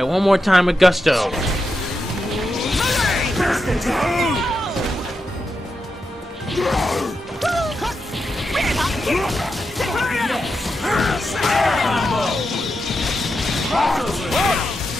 Alright, one more time with Gusto.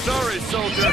Sorry, soldier.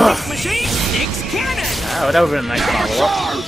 More! Machine! Six cannon! Oh, that would have been a nice follow-up.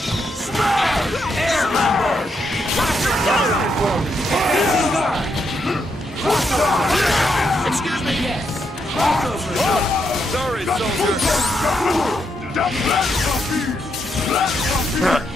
Sorry, soldier.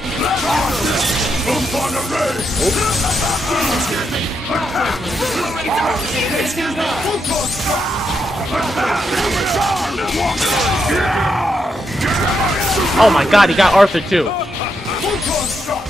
Oh my god, he got Arthur too.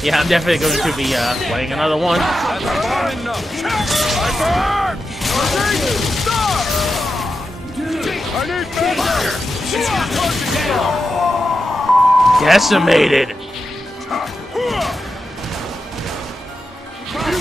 Yeah, I'm definitely going to be uh, playing another one. That's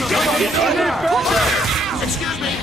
I burn! Stop! I need backup! Decimated.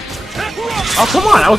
Oh, come on, I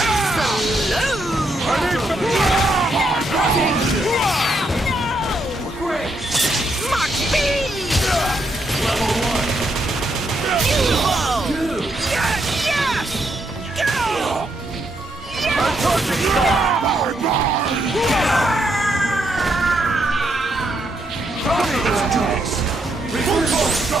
was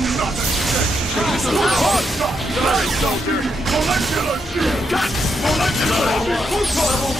blocking. Stars and strike! Red hot kick! Red hot kick! I need Mach speed! Level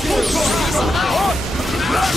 one! Yes!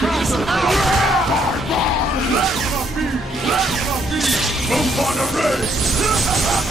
Yes! Go!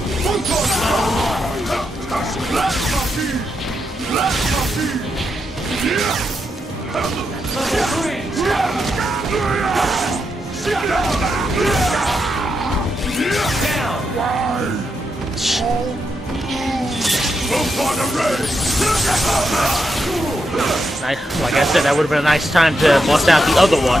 I, like I said, that would have been a nice time to bust out the other one.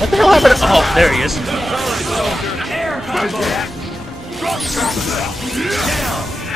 What the hell happened? Oh, there he is.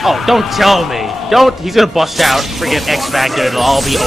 Oh, don't tell me. Don't. He's gonna bust out freaking X Factor it'll all be over.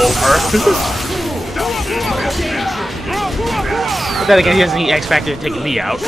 but then again, he doesn't need X Factor to take me out.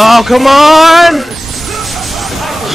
Oh, come on!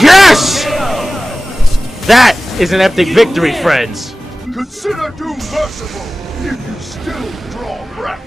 Yes! That is an epic victory, friends. Consider Doom merciful if you still draw breath.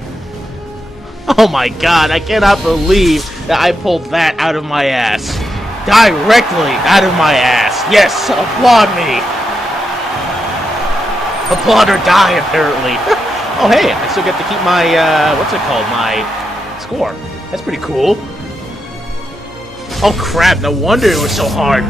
Oh my god, I cannot believe that I pulled that out of my ass. Directly out of my ass. Yes, applaud me. Applaud or die, apparently. oh hey, I still get to keep my, uh, what's it called? My score. That's pretty cool. Oh crap, no wonder it was so hard.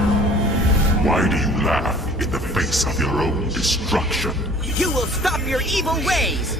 Why do you laugh in the face of your own destruction? You will stop your evil ways!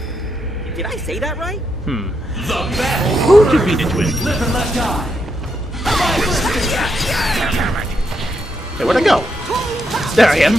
Did I say that right? Hmm. The battle! Who defeated Twin? Hey, where'd I go? There I am.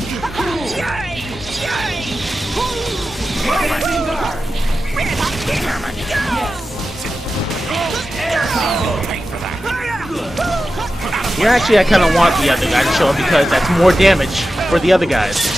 Here, actually, I kind of want the other guy to show up because that's more damage for the other guys.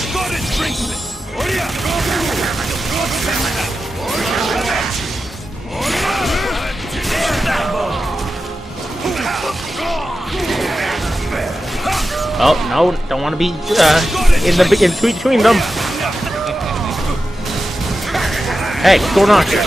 Oh no, don't want to be uh, in the in between them. Hey, what's going on here?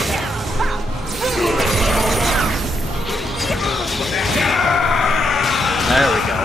There we go.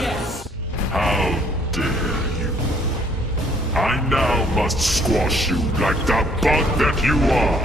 Yes. How dare you? I now must squash you like the bug that you are.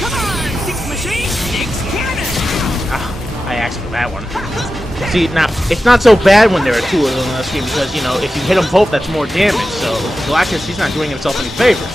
Come on, Six Machine, Six Cannon! I asked for that one. See, now, it's not so bad when there are two of them on the screen because, you know, if you hit them both, that's more damage. So, Galactus, he's not doing himself any favors.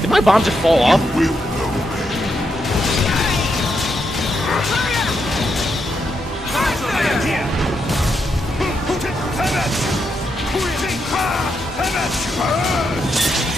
Did my bomb just fall off?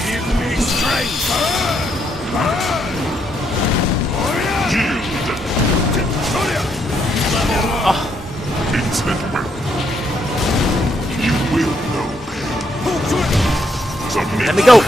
Give me strength! Let me go.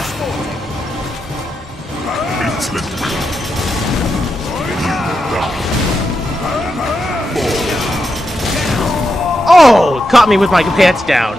Oh, caught me with my pants down.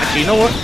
Actually, you know what?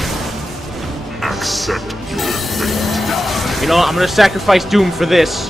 Accept your fate. You know? I'm gonna sacrifice Doom for this.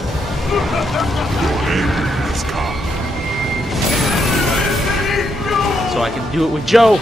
So I can do it with Joe.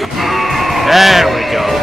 And back! Come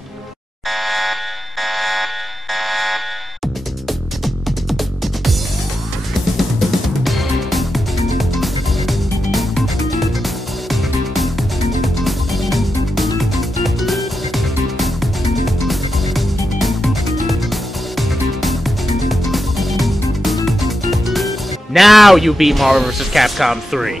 Now you beat Marvel vs. Capcom 3.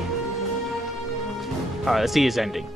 Alright, let's see his ending.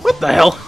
What the hell?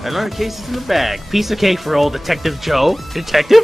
Another case is in the bag. Piece of cake for old Detective Joe. Detective?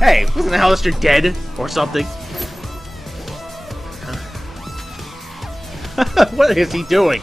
Hey, wasn't the Alistair dead or something? what is he doing?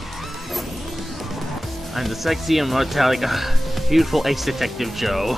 I'm the sexy and metallic, beautiful ace detective Joe.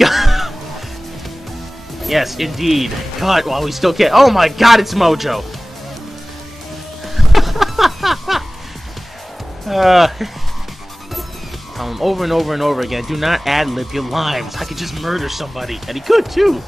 Yes, indeed. God, while we still can. Oh my God, it's Mojo. uh, him over and over and over again. Do not ad lib your lines. I could just murder somebody, and he could too.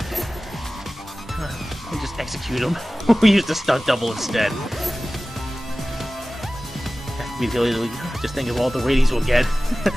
We just execute him. we use the stunt double instead. Just think of all the ratings we'll get.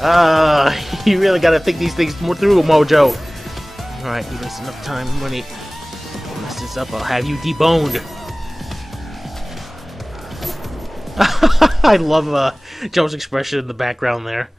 Uh, you really gotta think these things more through, Mojo. Alright, you waste enough time when Mess this up, I'll have you deboned. I love uh, Joe's expression in the background there.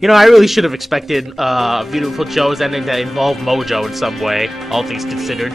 You know, I really should have expected uh, Viewtiful Joe's ending to involve Mojo in some way, all things considered.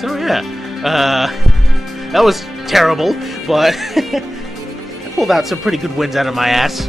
So yeah, uh, that was terrible, but I pulled out some pretty good wins out of my ass.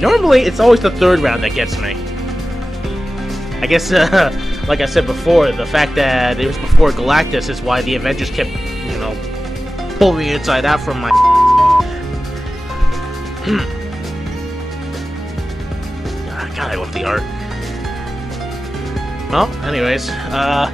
Normally, it's always the third round that gets me. I guess, uh, like I said before, the fact that it was before Galactus is why the Avengers kept, you know, pulling me inside out from my. God, I love the art. Well, anyways, uh.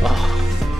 Oh,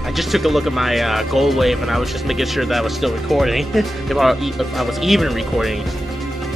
I just took a look at my uh, GoldWave and I was just making sure that I was still recording. if, I, if I was even recording.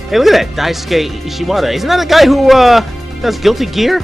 Hey, look at that! Daisuke Ishiwatari. Isn't that the guy who uh, does Guilty Gear?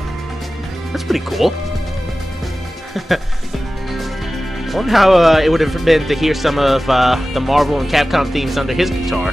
That's pretty cool. I wonder how uh, it would have been to hear some of uh, the Marvel and Capcom themes under his guitar.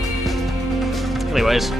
Anyways,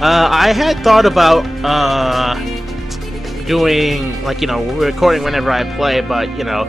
uh, I had thought about uh, doing like you know recording whenever I play, but you know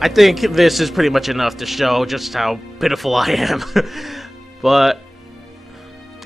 I think this is pretty much enough to show just how pitiful I am. but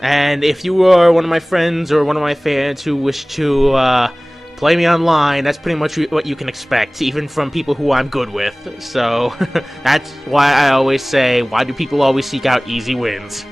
and if you are one of my friends or one of my fans who wish to uh, play me online, that's pretty much what you can expect, even from people who I'm good with. So that's why I always say, why do people always seek out easy wins?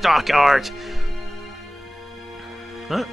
Stock art! Huh?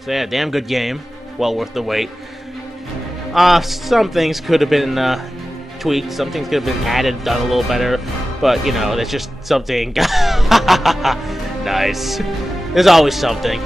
So yeah, damn good game. Well worth the wait. Uh, some things could have been uh, tweaked, some things could have been added, done a little better, but you know, that's just something. nice. There's always something.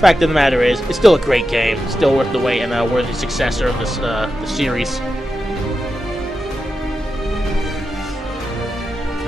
Fact of the matter is, it's still a great game, still worth the wait, and a worthy successor of this uh, the series.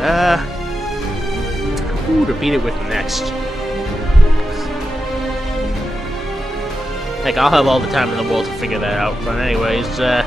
Uh, who to beat it with next? Heck, I'll have all the time in the world to figure that out. But anyways, uh,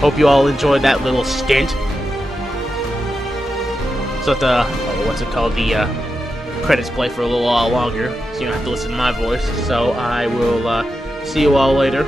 hope you all enjoyed that little stint. So the, oh, what's it called, the uh, credits play for a little while longer, so you don't have to listen to my voice. So I will uh, see you all later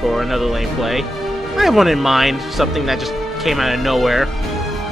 for another Lameplay. I have one in mind, something that just came out of nowhere.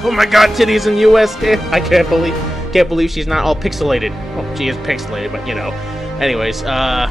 Oh my god, titties in US! I can't believe, can't believe she's not all pixelated. Oh, she is pixelated, but you know. Anyways, uh,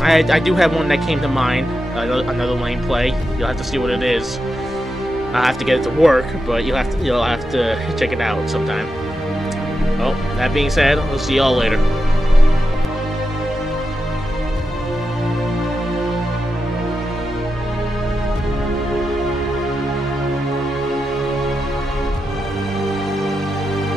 I, I do have one that came to mind, uh, another Lameplay. You'll have to see what it is. I have to get it to work, but you'll have to you'll have to check it out sometime. Well, that being said, I'll see y'all later.